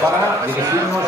para dirigirnos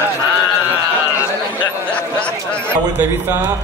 La Vuelta a Ibiza,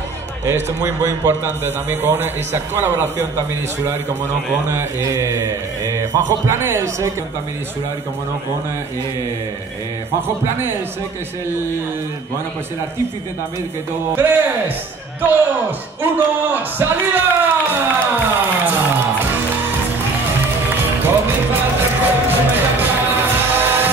esto es muy muy importante también con esa colaboración también insular y como no con eh, eh, Juanjo Planels, eh, que también insular y como no con eh, eh, Juanjo Planels, eh, que es el bueno pues el artífice también que todo 3, 2, 1, salida.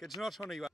Good to know,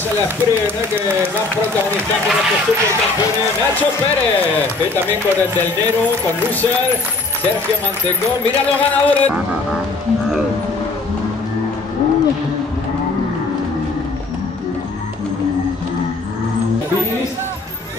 se la sprint que van protagonizando nuestros supercampeones Nacho Pérez, que también con el del Nero, con Loser, Sergio Manteco. Mira los ganadores.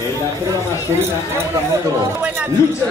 En la prueba masculina ha ganado Lucha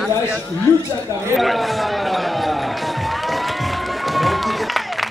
Lucha también.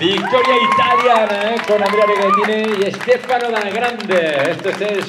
Victoria italiana eh, con Andrea Regattini y Stefano da Grande. Esto es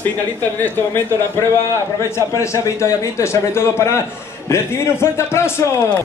finalizan en este momento la prueba. Aprovecha para ese avituallamiento y sobre todo para recibir un fuerte aplauso.